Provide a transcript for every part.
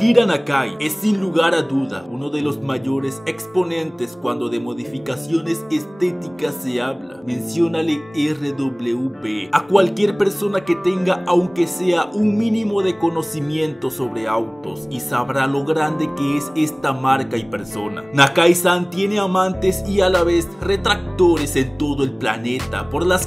Akira Nakai es sin lugar a duda uno de los mayores exponentes cuando de modificaciones estéticas se habla. Menciónale RWB a cualquier persona que tenga aunque sea un mínimo de conocimiento sobre autos y sabrá lo grande que es esta marca y persona. Nakai-san tiene amantes y a la vez retractores en todo el planeta por las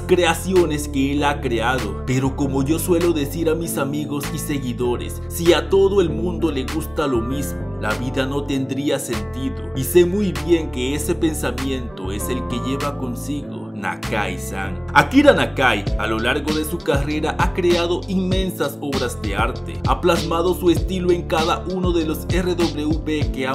creaciones que él ha creado. Pero como yo suelo decir a mis amigos y seguidores, si a todo el mundo le gusta lo mismo, la vida no tendría sentido. Y sé muy bien que ese pensamiento es el que lleva consigo Nakai-san. Akira Nakai a lo largo de su carrera ha creado inmensas obras de arte, ha plasmado su estilo en cada uno de los RWB que ha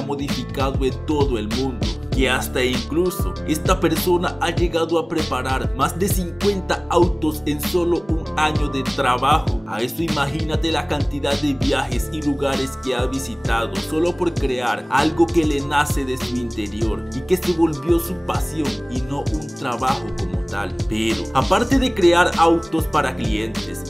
modificado en todo el mundo que hasta incluso esta persona ha llegado a preparar más de 50 autos en solo un año de trabajo. A eso imagínate la cantidad de viajes y lugares que ha visitado solo por crear algo que le nace de su interior y que se volvió su pasión y no un trabajo como tal. Pero aparte de crear autos para clientes,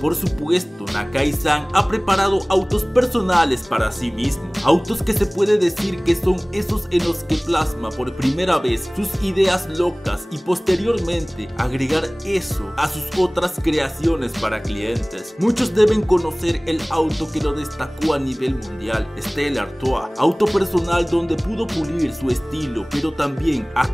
por supuesto Nakai-san ha preparado autos personales para sí mismo. Autos que se puede decir que son esos en los que plasma por primera vez sus ideas locas y posteriormente agregar eso a sus otras creaciones para clientes. Muchos deben conocer el auto que lo destacó a nivel mundial, Stella Artois, auto personal donde pudo pulir su estilo, pero también ha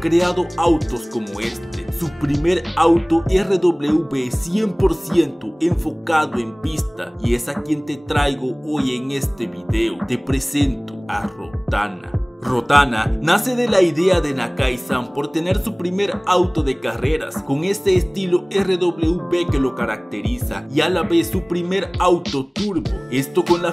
creado autos como este, su primer auto RW 100% enfocado en pista y es a quien te traigo hoy en este video. Te presento a Rotana. Rotana nace de la idea de Nakai-san por tener su primer auto de carreras con este estilo RWB que lo caracteriza y a la vez su primer auto turbo, esto con la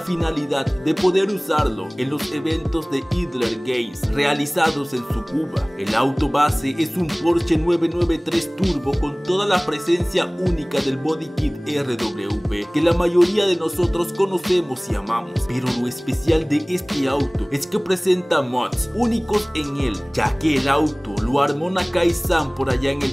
finalidad de poder usarlo en los eventos de Idler Games realizados en su Cuba. El auto base es un Porsche 993 turbo con toda la presencia única del body kit RWB que la mayoría de nosotros conocemos y amamos, pero lo especial de este auto es que presenta mods únicos en él, ya que el auto lo armó Nakai-san por allá en el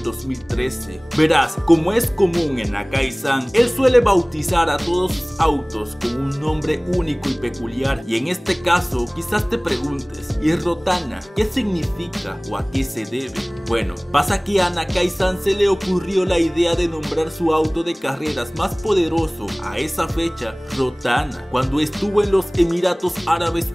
2013. Verás, como es común en Nakai-san, él suele bautizar a todos sus autos con un nombre único y peculiar, y en este caso quizás te preguntes, ¿y Rotana qué significa o a qué se debe? Bueno, pasa que a Nakai-san se le ocurrió la idea de nombrar su auto de carreras más poderoso a esa fecha, Rotana, cuando estuvo en los Emiratos Árabes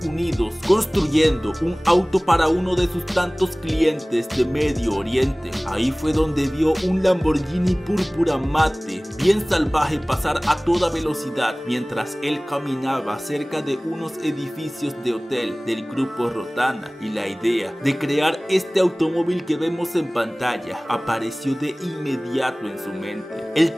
Unidos construyendo un auto para uno de sus tantos clientes de Medio Oriente. Ahí fue donde vio un Lamborghini púrpura mate, bien salvaje pasar a toda velocidad mientras él caminaba cerca de unos edificios de hotel del grupo Rotana y la idea de crear este automóvil que vemos en pantalla apareció de inmediato en su mente. El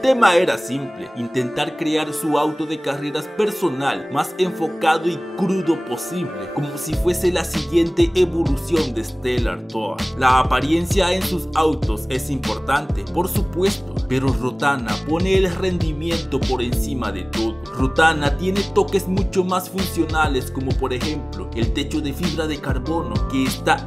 tema era simple, intentar crear su auto de carreras personal más enfocado y crudo posible, como si fuese la siguiente evolución de Stella Artois. La apariencia en sus autos es importante, por supuesto, pero Rotana pone el rendimiento por encima de todo. Rotana tiene toques mucho más funcionales como por ejemplo el techo de fibra de carbono que está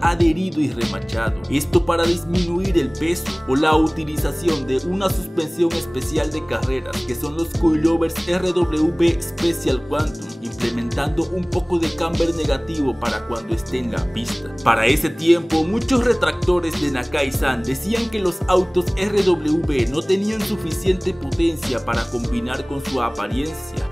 adherido y remachado. Esto para disminuir el peso o la utilización de una suspensión especial de carreras que son los coilovers RWB Special Quantum implementando un poco de camber negativo para cuando esté en la pista. Para ese tiempo muchos retractores de Nakai-san decían que los autos RWB no tenían suficiente potencia para combinar con su apariencia,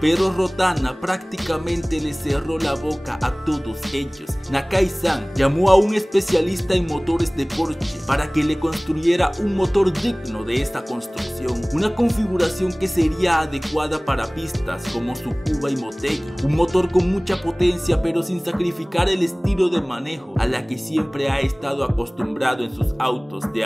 pero Rotana prácticamente le cerró la boca a todos ellos. Nakai-san llamó a un especialista en motores de Porsche para que le construyera un motor digno de esta construcción, una configuración que sería adecuada para pistas como su Cuba y Motegi, un motor con mucha potencia pero sin sacrificar el estilo de manejo a la que siempre ha estado acostumbrado en sus autos de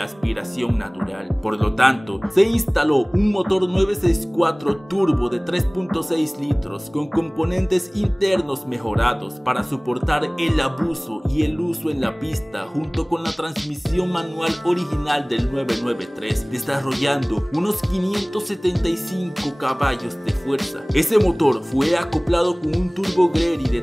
aspiración natural. Por lo tanto, se instaló un motor 964 turbo de 3.6 litros con componentes internos mejorados para soportar el abuso y el uso en la pista junto con la transmisión manual original del 993 desarrollando unos 575 caballos de fuerza. Ese motor fue acoplado con un Turbo Greri de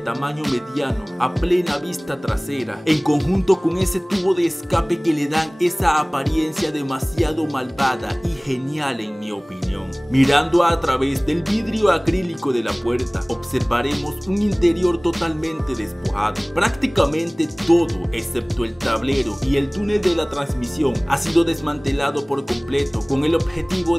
tamaño mediano a plena vista trasera, en conjunto con ese tubo de escape que le dan esa apariencia demasiado malvada y genial en mi opinión. Mirando a través del vidrio acrílico de la puerta, observaremos un interior totalmente despojado. Prácticamente todo, excepto el tablero y el túnel de la transmisión, ha sido desmantelado por completo con el objetivo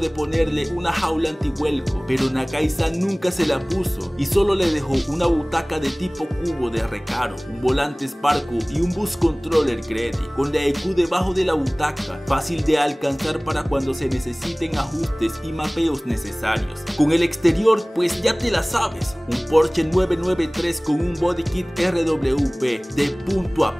de ponerle una jaula antihuelco, pero Nakai-san nunca se la puso y solo le dejó una butaca de tipo cubo de recaro, un volante Sparko y un bus controller Gredi, con la EQ debajo de la butaca, fácil de alcanzar para cuando se necesiten ajustes y mapeos necesarios. Con el exterior, pues ya te la sabes, un Porsche 993 con un body kit RWP de punto a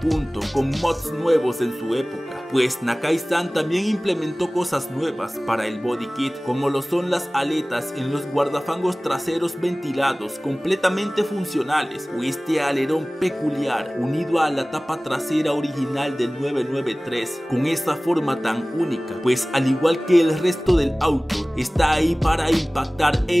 punto, con mods nuevos en su época pues Nakai-san también implementó cosas nuevas para el body kit como lo son las aletas en los guardafangos traseros ventilados completamente funcionales o este alerón peculiar unido a la tapa trasera original del 993 con esta forma tan única pues al igual que el resto del auto está ahí para impactar e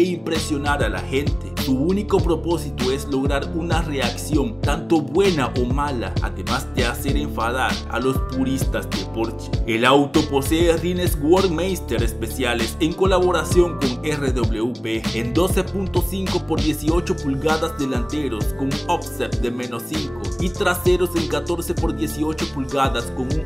impresionar a la gente su único propósito es lograr una reacción tanto buena o mala, además de hacer enfadar a los puristas de Porsche. El auto posee rines Worldmeister especiales en colaboración con RWP en 12.5 x 18 pulgadas delanteros con offset de menos 5 y traseros en 14 x 18 pulgadas con un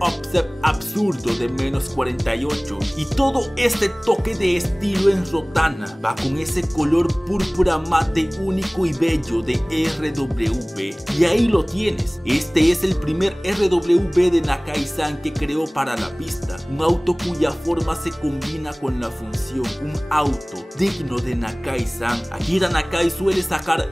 offset absurdo de menos 48 y todo este toque de estilo en rotana va con ese color púrpura más único y bello de RWB. Y ahí lo tienes. Este es el primer RWB de Nakai-san que creó para la pista. Un auto cuya forma se combina con la función. Un auto digno de Nakai-san. Akira Nakai suele sacar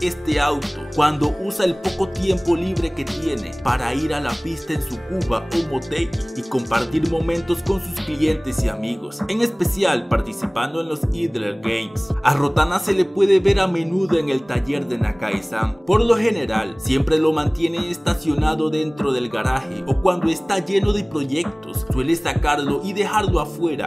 este auto cuando usa el poco tiempo libre que tiene para ir a la pista en su Cuba o Motegi y compartir momentos con sus clientes y amigos. En especial participando en los Idler Games. A Rotana se le puede ver a menudo en el taller de Nakai-san. Por lo general, siempre lo mantiene estacionado dentro del garaje o cuando está lleno de proyectos, suele sacarlo y dejarlo afuera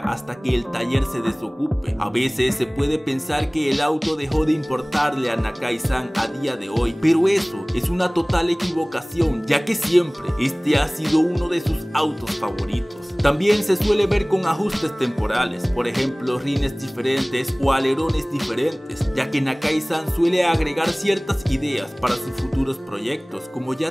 hasta que el taller se desocupe. A veces se puede pensar que el auto dejó de importarle a Nakai-san a día de hoy, pero eso es una total equivocación, ya que siempre este ha sido uno de sus autos favoritos. También se suele ver con ajustes temporales, por ejemplo rines diferentes o alerones diferentes, ya que Nakai-san suele agregar ciertas ideas para sus futuros proyectos, como ya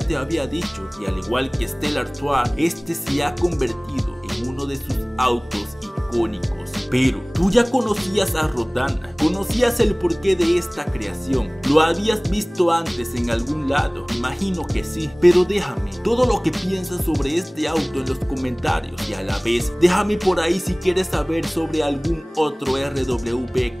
te había dicho, y al igual que Stellar Artois, este se ha convertido en uno de sus autos icónicos. Pero tú ya conocías a Rodana, conocías el porqué de esta creación, lo habías visto antes en algún lado, imagino que sí, pero déjame todo lo que piensas sobre este auto en los comentarios. Y a la vez déjame por ahí si quieres saber sobre algún otro RWB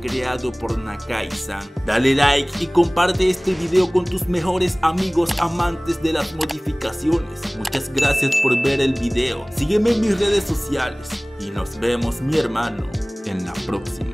creado por Nakai-san. Dale like y comparte este video con tus mejores amigos amantes de las modificaciones. Muchas gracias por ver el video, sígueme en mis redes sociales y nos vemos mi hermano en la próxima.